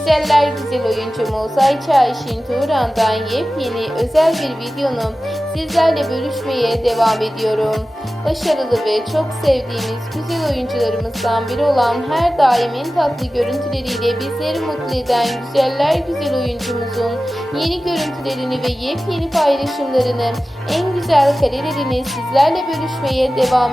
Güzeller güzel oyuncumuz Ayça Ayşin Turan'dan yepyeni özel bir videonu sizlerle bölüşmeye devam ediyorum. Başarılı ve çok sevdiğimiz güzel oyuncularımızdan biri olan her daim en tatlı görüntüleriyle bizleri mutlu eden güzeller güzel oyuncumuzun yeni görüntülerini ve yepyeni paylaşımlarını en güzel karelerini sizlerle bölüşmeye devam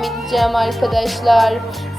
edeceğim arkadaşlar.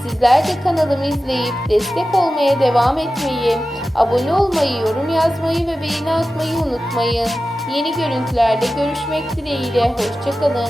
Sizler de kanalımı izleyip destek olmaya devam etmeyi, abone olmayı, yorum yazmayı ve beğeni atmayı unutmayın. Yeni görüntülerde görüşmek dileğiyle. Hoşçakalın.